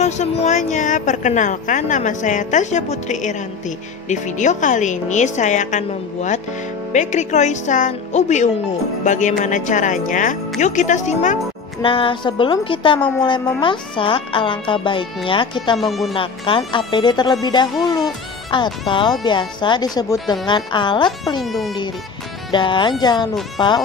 Halo semuanya, perkenalkan nama saya Tasya Putri Iranti. Di video kali ini saya akan membuat bakery croissant ubi ungu. Bagaimana caranya? Yuk kita simak. Nah, sebelum kita memulai memasak, alangkah baiknya kita menggunakan APD terlebih dahulu atau biasa disebut dengan alat pelindung diri. Dan jangan lupa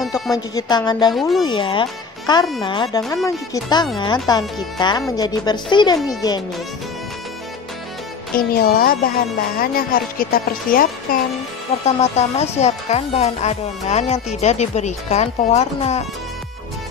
untuk mencuci tangan dahulu ya. Karena dengan mencuci tangan, tangan kita menjadi bersih dan higienis. Inilah bahan-bahan yang harus kita persiapkan. Pertama-tama siapkan bahan adonan yang tidak diberikan pewarna.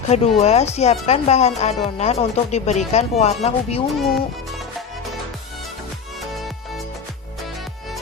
Kedua, siapkan bahan adonan untuk diberikan pewarna ubi ungu.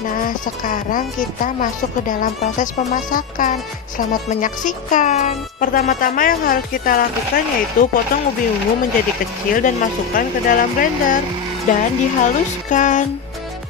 Nah, sekarang kita masuk ke dalam proses pemasakan. Selamat menyaksikan. Pertama-tama yang harus kita lakukan yaitu potong ubi ungu menjadi kecil dan masukkan ke dalam blender dan dihaluskan.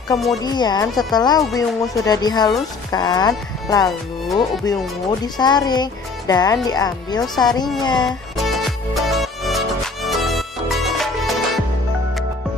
Kemudian setelah ubi ungu sudah dihaluskan, lalu ubi ungu disaring dan diambil sarinya.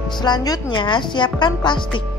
Selanjutnya, siapkan plastik.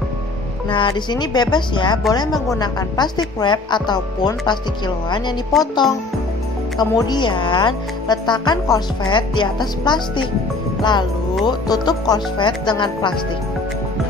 Nah, di sini bebas ya, boleh menggunakan plastik wrap ataupun plastik kiloan yang dipotong. Kemudian, letakkan korsvet di atas plastik. Lalu, tutup korsvet dengan plastik.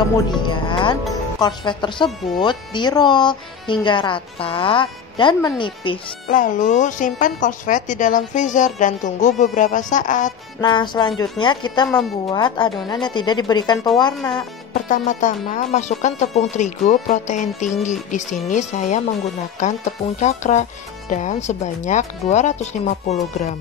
Kemudian, korsvet tersebut di-roll hingga rata dan menipis. Lalu simpan korsvet di dalam freezer dan tunggu beberapa saat. Nah, selanjutnya kita membuat adonan yang tidak diberikan pewarna. Pertama-tama masukkan tepung terigu protein tinggi. Di sini saya menggunakan tepung cakra dan sebanyak 250 gram.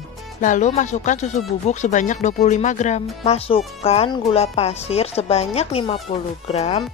Lalu masukkan susu bubuk sebanyak 25 gram. Masukkan gula pasir sebanyak 50 gram.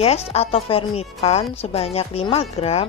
Yes atau vermipan sebanyak 5 gram.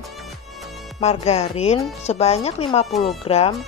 Margarin sebanyak 50 gram.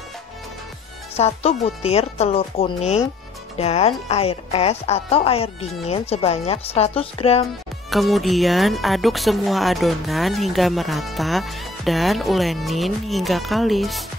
1 butir telur kuning dan air es atau air dingin sebanyak 100 gram. Kemudian aduk semua adonan hingga merata dan ulenin hingga kalis.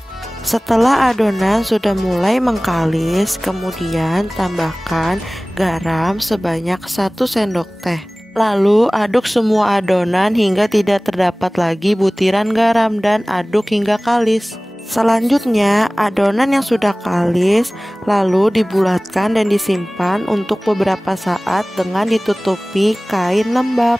Setelah adonan sudah mulai mengkalis, kemudian tambahkan garam sebanyak 1 sendok teh. Lalu aduk semua adonan hingga tidak terdapat lagi butiran garam dan aduk hingga kalis. Selanjutnya, adonan yang sudah kalis lalu dibulatkan dan disimpan untuk beberapa saat dengan ditutupi kain lembab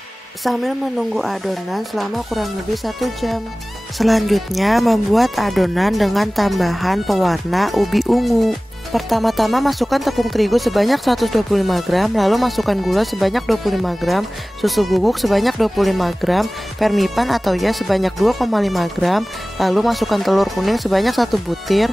sambil menunggu adonan selama kurang lebih satu jam. Selanjutnya, membuat adonan dengan tambahan pewarna ubi ungu. Pertama-tama masukkan tepung terigu sebanyak 125 gram, lalu masukkan gula sebanyak 25 gram, susu bubuk sebanyak 25 gram, vermipan atau ya sebanyak 2,5 gram, lalu masukkan telur kuning sebanyak 1 butir,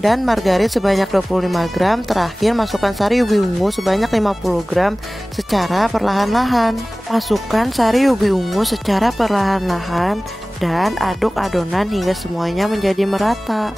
dan margarin sebanyak 25 gram. Terakhir, masukkan sari ubi ungu sebanyak 50 gram secara perlahan-lahan. Masukkan sari ubi ungu secara perlahan-lahan dan aduk adonan hingga semuanya menjadi merata.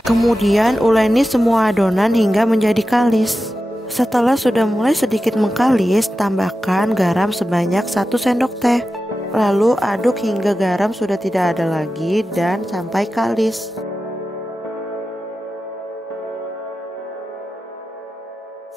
Kemudian uleni semua adonan hingga menjadi kalis. Setelah sudah mulai sedikit mengkalis, tambahkan garam sebanyak 1 sendok teh. Lalu aduk hingga garam sudah tidak ada lagi dan sampai kalis.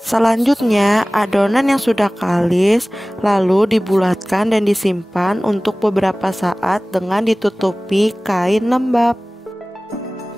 Selanjutnya, adonan yang sudah kalis lalu dibulatkan dan disimpan untuk beberapa saat dengan ditutupi kain lembab.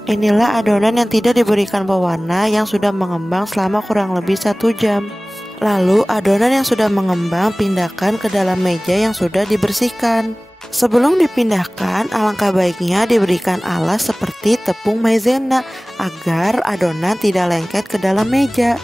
Inilah adonan yang tidak diberikan pewarna yang sudah mengembang selama kurang lebih satu jam. Lalu adonan yang sudah mengembang pindahkan ke dalam meja yang sudah dibersihkan. Sebelum dipindahkan, alangkah baiknya diberikan alas seperti tepung maizena agar adonan tidak lengket ke dalam meja.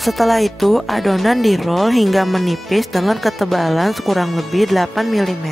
Setelah itu, adonan di roll hingga menipis dengan ketebalan kurang lebih 8 mm.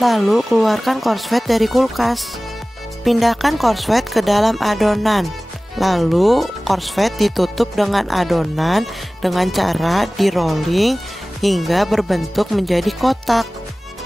Lalu keluarkan korsvet dari kulkas. Pindahkan korsvet ke dalam adonan. Lalu korsvet ditutup dengan adonan dengan cara di rolling hingga berbentuk menjadi kotak.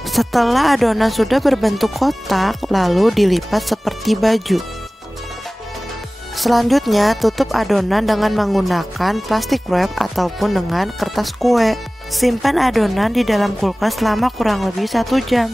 Setelah adonan sudah berbentuk kotak, lalu dilipat seperti baju. Selanjutnya, tutup adonan dengan menggunakan plastik wrap ataupun dengan kertas kue. Simpan adonan di dalam kulkas selama kurang lebih satu jam.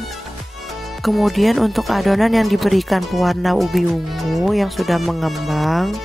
Kemudian untuk adonan yang diberikan pewarna ubi ungu yang sudah mengembang,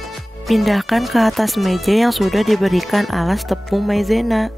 Pindahkan ke atas meja yang sudah diberikan alas tepung maizena.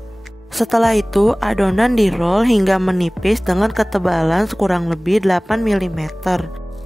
Setelah itu, adonan di-roll hingga menipis dengan ketebalan kurang lebih 8 mm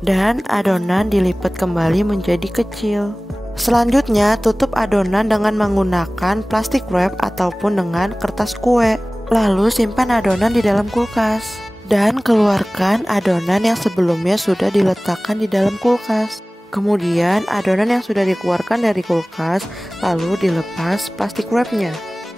dan adonan dilipat kembali menjadi kecil. Selanjutnya, tutup adonan dengan menggunakan plastik wrap ataupun dengan kertas kue. Lalu simpan adonan di dalam kulkas dan keluarkan adonan yang sebelumnya sudah diletakkan di dalam kulkas. Kemudian adonan yang sudah dikeluarkan dari kulkas lalu dilepas plastik wrapnya.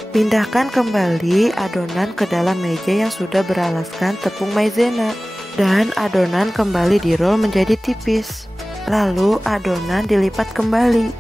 Pindahkan kembali adonan ke dalam meja yang sudah beralaskan tepung maizena dan adonan kembali di roll menjadi tipis. Lalu adonan dilipat kembali.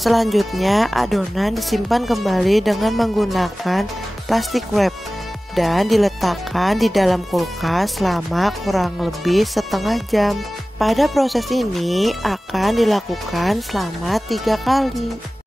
Selanjutnya adonan disimpan kembali dengan menggunakan plastik wrap dan diletakkan di dalam kulkas selama kurang lebih setengah jam. Pada proses ini akan dilakukan selama tiga kali.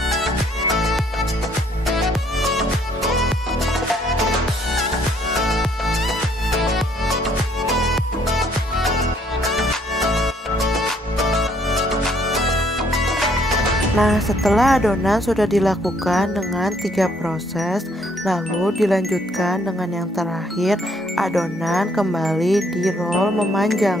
Nah, setelah adonan sudah dilakukan dengan tiga proses, lalu dilanjutkan dengan yang terakhir, adonan kembali di roll memanjang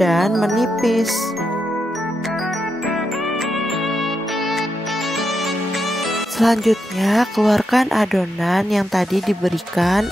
dan menipis. Selanjutnya, keluarkan adonan yang tadi diberikan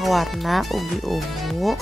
warna ubi ungu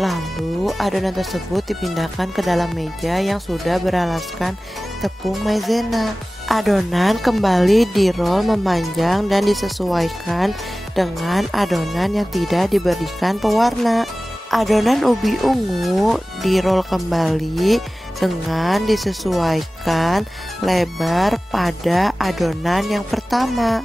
Lalu adonan tersebut dipindahkan ke dalam meja yang sudah beralaskan tepung maizena. Adonan kembali di roll memanjang dan disesuaikan dengan adonan yang tidak diberikan pewarna. Adonan ubi ungu di roll kembali dengan disesuaikan lebar pada adonan yang pertama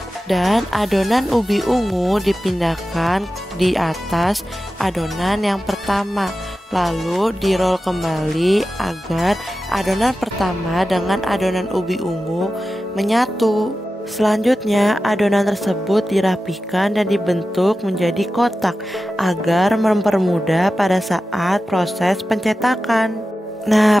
dan adonan ubi ungu dipindahkan di atas adonan yang pertama lalu dirol kembali agar adonan pertama dengan adonan ubi ungu menyatu. Selanjutnya, adonan tersebut dirapikan dan dibentuk menjadi kotak agar mempermudah pada saat proses pencetakan. Nah,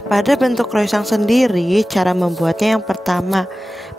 pada bentuk croissant sendiri, cara membuatnya yang pertama,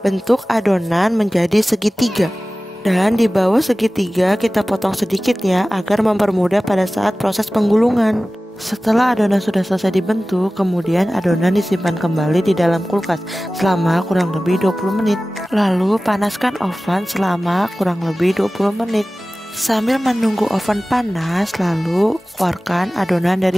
bentuk adonan menjadi segitiga. Dan di bawah segitiga kita potong sedikit ya agar mempermudah pada saat proses penggulungan. Setelah adonan sudah selesai dibentuk, kemudian adonan disimpan kembali di dalam kulkas selama kurang lebih 20 menit. Lalu panaskan oven selama kurang lebih 20 menit. Sambil menunggu oven panas, lalu keluarkan adonan dari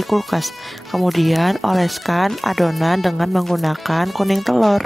kulkas. Kemudian oleskan adonan dengan menggunakan kuning telur.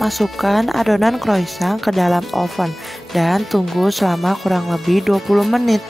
Masukkan adonan croissant ke dalam oven dan tunggu selama kurang lebih 20 menit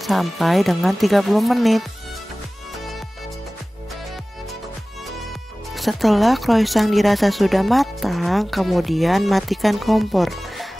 sampai dengan 30 menit. Setelah croissant dirasa sudah matang, kemudian matikan kompor.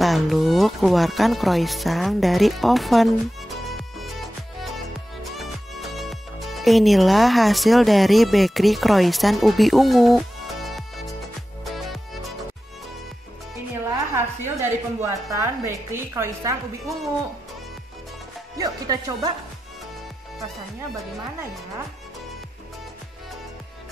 Lalu keluarkan croissant dari oven. Inilah hasil dari bakery croissant ubi ungu. hasil dari pembuatan bakery croissant ubi ungu. Yuk kita coba rasanya bagaimana ya.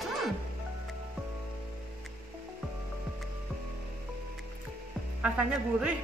Hmm. Rasanya gurih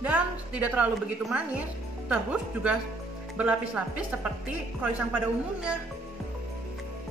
dan tidak terlalu begitu manis. Terus juga berlapis-lapis seperti croissant pada umumnya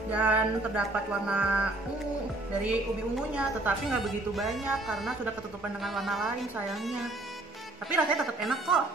dan terdapat warna ungu dari ubi ungunya tetapi nggak begitu banyak karena sudah ketutupan dengan warna lain sayangnya. Tapi rasanya tetap enak kok.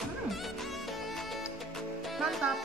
Hmm. mantap.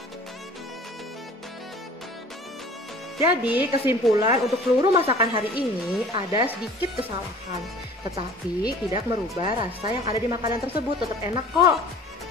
Jadi kesimpulan untuk seluruh masakan hari ini ada sedikit kesalahan tetapi tidak merubah rasa yang ada di makanan tersebut. Tetap enak kok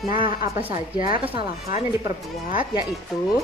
Nah, apa saja kesalahan yang diperbuat yaitu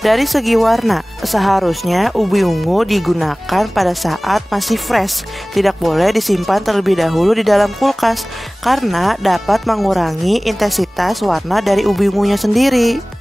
dari segi warna, seharusnya ubi ungu digunakan pada saat masih fresh. Tidak boleh disimpan terlebih dahulu di dalam kulkas karena dapat mengurangi intensitas warna dari ubi ungunya sendiri.